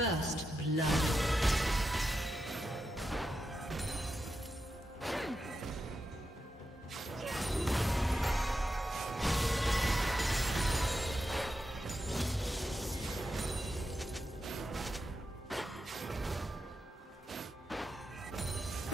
First blood.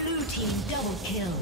Blue team double kill.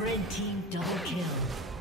Red team double kill.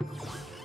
Team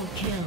double kill.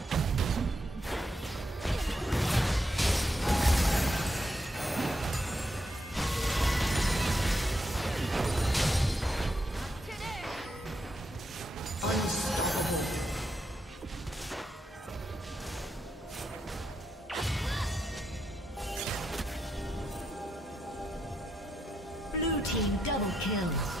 Team double kill.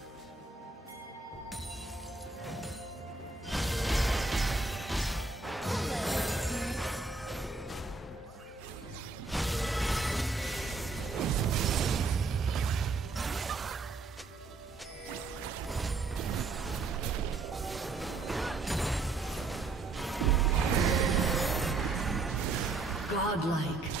Godlike.